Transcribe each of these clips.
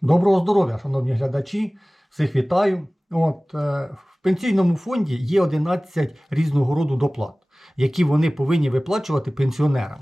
Доброго здоров'я, шановні глядачі, всіх вітаю. От, е, в пенсійному фонді є 11 різного роду доплат, які вони повинні виплачувати пенсіонерам.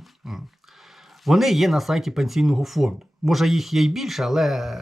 Вони є на сайті пенсійного фонду. Може, їх є й більше, але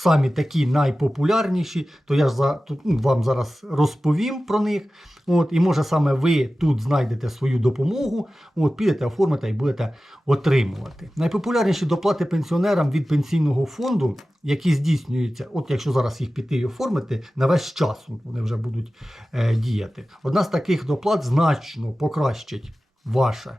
самі такі найпопулярніші, то я за, тут, ну, вам зараз розповім про них. От, і може саме ви тут знайдете свою допомогу, от, підете оформите і будете отримувати. Найпопулярніші доплати пенсіонерам від пенсійного фонду, які здійснюються, от якщо зараз їх піти і оформити, на весь час вони вже будуть е, діяти. Одна з таких доплат значно покращить ваше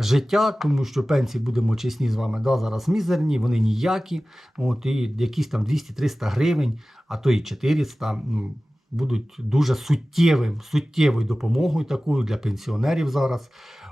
життя, тому що пенсії будемо чесні з вами, да, зараз мізерні, вони ніякі. От, і якісь там 200-300 гривень, а то і 400 ну, будуть дуже суттєвим, суттєвою допомогою такою для пенсіонерів зараз.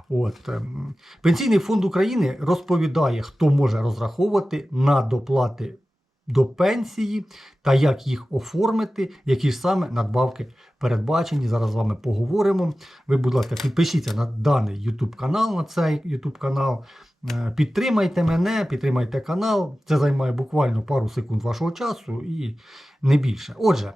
От, ем, Пенсійний фонд України розповідає, хто може розраховувати на доплати до пенсії та як їх оформити, які ж саме надбавки передбачені. Зараз з вами поговоримо. Ви, будь ласка, підпишіться на даний YouTube канал, на цей YouTube канал. Е, Підтримайте мене, підтримайте канал. Це займає буквально пару секунд вашого часу і не більше. Отже,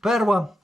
перва,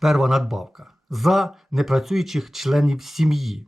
перва надбавка за непрацюючих членів сім'ї.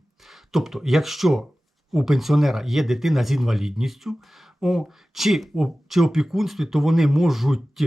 Тобто, якщо у пенсіонера є дитина з інвалідністю, о, чи, о, чи опікунстві, то вони можуть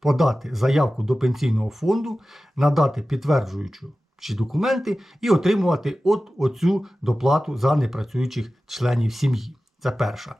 подати заявку до пенсійного фонду, надати підтверджуючу чи документи і отримувати от оцю доплату за непрацюючих членів сім'ї. Це перша.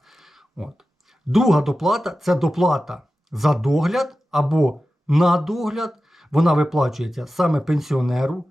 От. Друга доплата це доплата за догляд або на догляд. Вона виплачується саме пенсіонеру.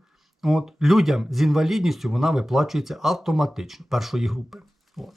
От. Людям з інвалідністю вона виплачується автоматично першої групи. От.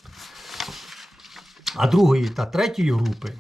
А другої та третьої групи,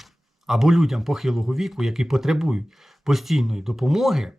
або людям похилого віку, які потребують постійної допомоги,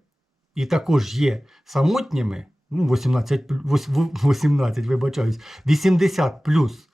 і також є самотніми, ну, 18, плю- вось- в- 18 вибачаюсь, 80 плюс,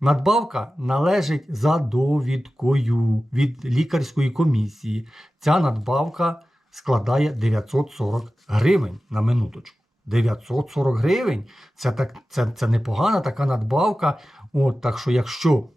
надбавка належить за довідкою від лікарської комісії. Ця надбавка складає 940 гривень на минуточку. 940 гривень це, так, це, це непогана така надбавка. От, так що, якщо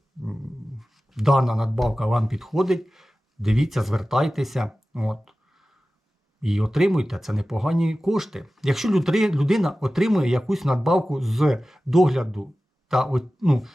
дана надбавка вам підходить, дивіться, звертайтеся. От, і отримуйте це непогані кошти. Якщо людина отримує якусь надбавку з догляду та ну,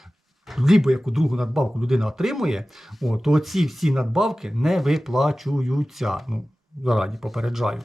либо яку другу надбавку людина отримує, о, то ці всі надбавки не виплачуються. Ну, зарані попереджаю.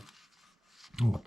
От.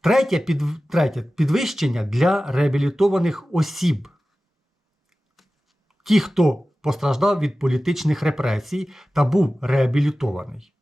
Третє, під, третє підвищення для реабілітованих осіб. Ті, хто постраждав від політичних репресій та був реабілітований.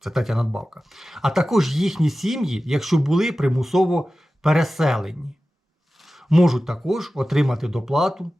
Це третя надбавка. А також їхні сім'ї, якщо були примусово переселені, можуть також отримати доплату.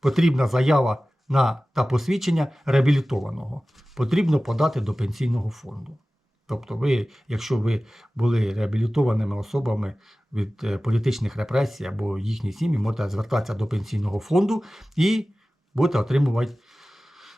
Потрібна заява на та посвідчення реабілітованого. Потрібно подати до пенсійного фонду. Тобто, ви, якщо ви були реабілітованими особами від е, політичних репресій або їхні сім'ї, можете звертатися до пенсійного фонду і будете отримувати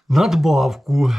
надбавку.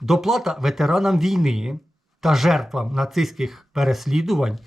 Доплата ветеранам війни та жертвам нацистських переслідувань,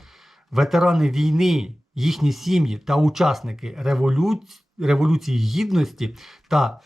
ветерани війни, їхні сім'ї та учасники революції, Революції Гідності та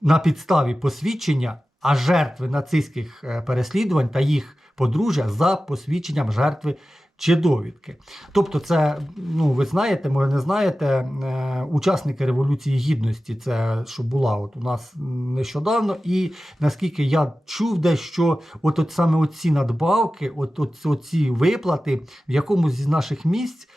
на підставі посвідчення, а жертви нацистських е, переслідувань та їх подружжя за посвідченням жертви чи довідки. Тобто, це, ну ви знаєте, може не знаєте, е, учасники Революції Гідності, це що була от у нас нещодавно, і наскільки я чув, десь, що от, от саме оці надбавки, от, от оці виплати в якомусь з наших місць,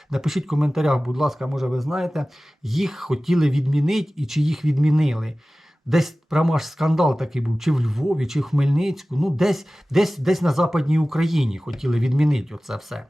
напишіть в коментарях, будь ласка, може ви знаєте, їх хотіли відмінити і чи їх відмінили. Десь прямо аж скандал такий був, чи в Львові, чи в Хмельницьку, ну десь, десь, десь на Западній Україні хотіли відмінити оце все.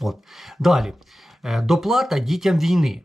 От. Далі. Е, Доплата дітям війни.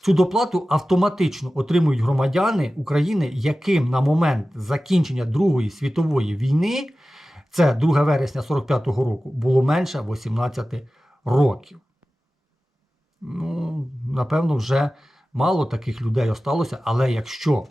Цю доплату автоматично отримують громадяни України, яким на момент закінчення Другої світової війни, це 2 вересня 45-го року, було менше 18 років. Ну, напевно, вже мало таких людей осталося, але якщо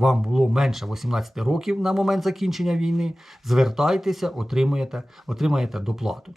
вам було менше 18 років на момент закінчення війни, звертайтеся, отримаєте, отримаєте доплату.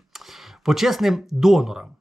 Почесним донорам.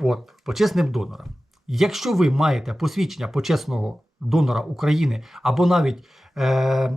От, почесним донорам. Якщо ви маєте посвідчення почесного донора України, або навіть е,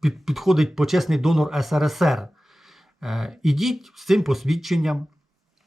під, підходить почесний донор СРСР, е, ідіть з цим посвідченням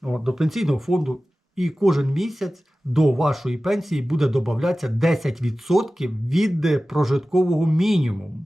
от, до пенсійного фонду, і кожен місяць до вашої пенсії буде додатися 10% від е, прожиткового мінімуму.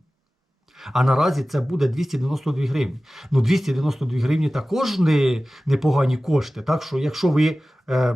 А наразі це буде 292 гривні. Ну, 292 гривні також не, непогані кошти. Так що, якщо ви е,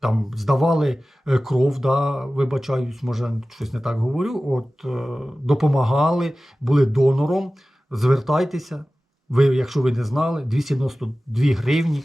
там здавали е, кров, да, вибачаюсь, може щось не так говорю, от е, допомагали, були донором, звертайтеся. Ви, якщо ви не знали, 292 гривні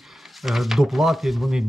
доплати, вони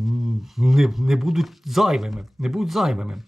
не, не будуть зайвими. Не будуть зайвими.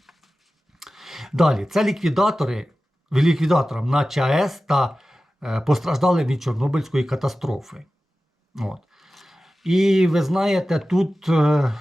Далі, це ліквідатори, ліквідаторам на ЧАЕС та е, постраждали від Чорнобильської катастрофи. От. І ви знаєте, тут е,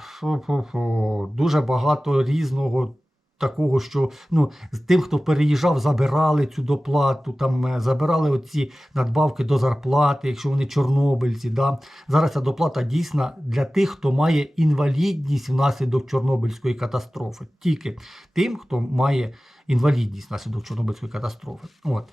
дуже багато різного такого, що ну, тим, хто переїжджав, забирали цю доплату, там е, забирали оці надбавки до зарплати, якщо вони чорнобильці. Да? Зараз ця доплата дійсна для тих, хто має інвалідність внаслідок Чорнобильської катастрофи. Тільки тим, хто має інвалідність внаслідок Чорнобильської катастрофи. От.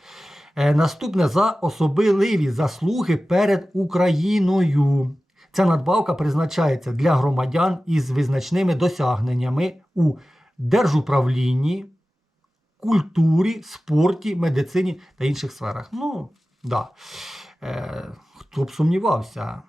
Е, наступне за особливі заслуги перед Україною. Ця надбавка призначається для громадян із визначними досягненнями у держуправлінні, культурі, спорті, медицині та інших сферах. Ну, да. Е, хто б сумнівався,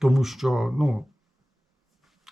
тому що ну,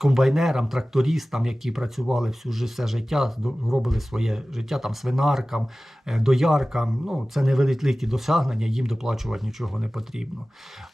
комбайнерам, трактористам, які працювали всю все життя, робили своє життя там свинаркам, е, дояркам. Ну, це невеликі досягнення, їм доплачувати нічого не потрібно.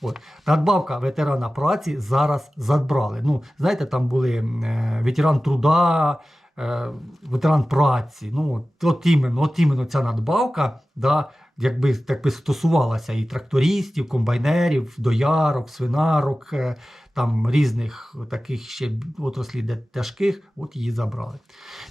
От. Надбавка ветерана праці зараз забрали. Ну, знаєте, там були е, ветеран труда, е, ветеран праці. Ну, от, іменно, от іменно ця надбавка, да, якби так би стосувалася і трактористів, комбайнерів, доярок, свинарок, е, там різних таких ще отраслів тяжких, от її забрали.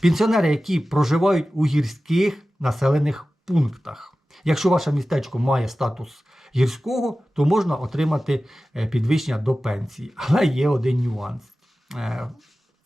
Пенсіонери, які проживають у гірських населених пунктах. Якщо ваше містечко має статус гірського, то можна отримати е, підвищення до пенсії. Але є один нюанс.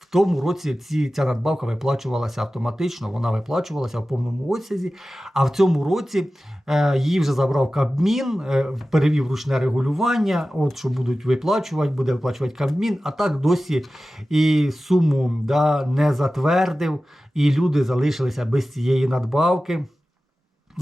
Тому році ці, ця надбавка виплачувалася автоматично, вона виплачувалася в повному обсязі, а в цьому році е, її вже забрав Кабмін, е, перевів ручне регулювання, от що будуть виплачувати, буде виплачувати Кабмін, а так досі і суму да, не затвердив, і люди залишилися без цієї надбавки.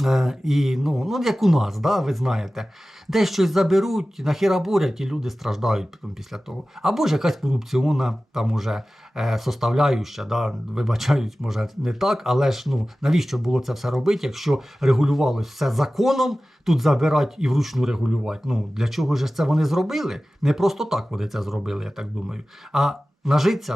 Е, і, ну, ну, як у нас, да, ви знаєте, десь щось заберуть, нахераборять, і люди страждають потім після того. Або ж якась корупціонна там уже е, составляюща, да, вибачають, може не так, але ж ну, навіщо було це все робити, якщо регулювалося все законом, тут забирати і вручну регулювати. Ну, для чого ж це вони зробили? Не просто так вони це зробили, я так думаю. А нажиться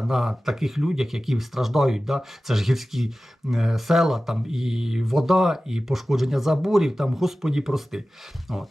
на таких людях, які страждають. Да? Це ж гірські е, села, там і вода, і пошкодження заборів, там, Господі прости. От.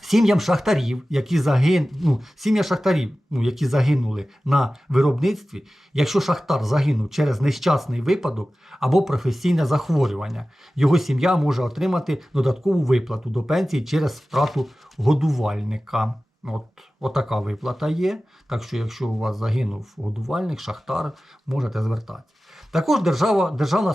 Сім'ям шахтарів, які загин... ну, сім'я шахтарів, ну, які загинули на виробництві, якщо шахтар загинув через нещасний випадок або професійне захворювання, його сім'я може отримати додаткову виплату до пенсії через втрату годувальника. От, отака виплата є. Так що, якщо у вас загинув годувальник, шахтар, можете звертатися. Також держава, державна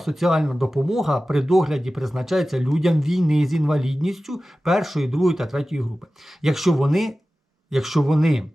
соціальна допомога при догляді призначається людям війни з інвалідністю першої, другої та третьої групи. Якщо вони, якщо вони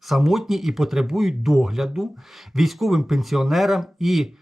самотні і потребують догляду військовим пенсіонерам і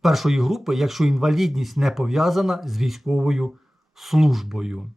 першої групи, якщо інвалідність не пов'язана з військовою службою.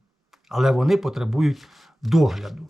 Але вони потребують догляду.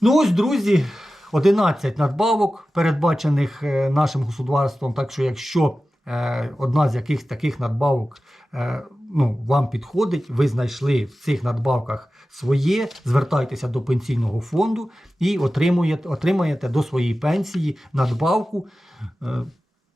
Ну ось, друзі, 11 надбавок, передбачених е, нашим государством. Так що, якщо е, одна з яких таких надбавок е, ну, вам підходить, ви знайшли в цих надбавках своє, звертайтеся до пенсійного фонду і отримуєте, отримаєте до своєї пенсії надбавку,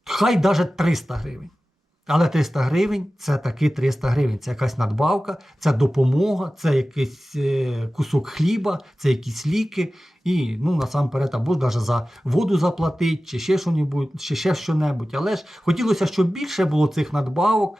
хай навіть 300 гривень. Але 300 гривень це таки 300 гривень. Це якась надбавка, це допомога, це якийсь е, кусок хліба, це якісь ліки. І ну, насамперед, або ж навіть за воду заплатити, чи ще що-небудь, чи ще що-небудь. Але ж хотілося, щоб більше було цих надбавок,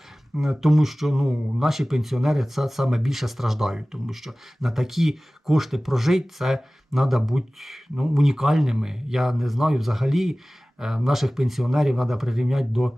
тому що ну, наші пенсіонери це саме більше страждають, тому що на такі кошти прожити це треба бути ну, унікальними. Я не знаю взагалі. е, Наших пенсіонерів треба прирівняти до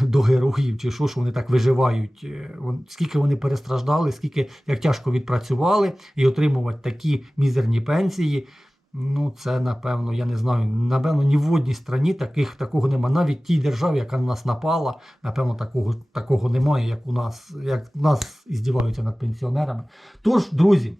до героїв, чи що, що вони так виживають, е, скільки вони перестраждали, скільки як тяжко відпрацювали і отримувати такі мізерні пенсії. Ну, це напевно, я не знаю. Напевно, ні в одній страні таких такого немає. Навіть тій державі, яка на нас напала, напевно, такого, такого немає, як у нас, як у нас іздіваються над пенсіонерами. Тож, друзі,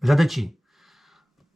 глядачі,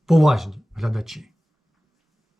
поважні глядачі.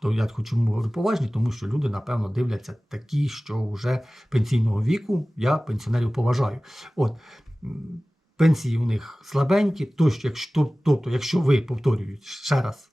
То я чому говорю поважні, тому що люди, напевно, дивляться такі, що вже пенсійного віку. Я пенсіонерів поважаю. От пенсії у них слабенькі. Тож, якщо, тобто, якщо ви повторюю ще раз,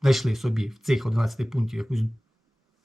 знайшли собі в цих 11 пунктів якусь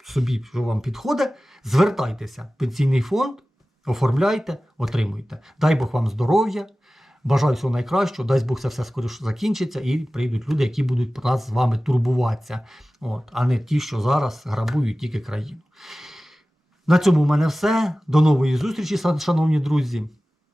собі, що вам підходить, звертайтеся в пенсійний фонд, оформляйте, отримуйте. Дай Бог вам здоров'я. Бажаю всього найкращого, дай Бог це все скоріше закінчиться, і прийдуть люди, які будуть про нас з вами турбуватися, от, а не ті, що зараз грабують тільки країну. На цьому в мене все. До нової зустрічі, шановні друзі.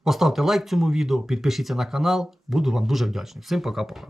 Поставте лайк цьому відео, підпишіться на канал. Буду вам дуже вдячний. Всім пока-пока.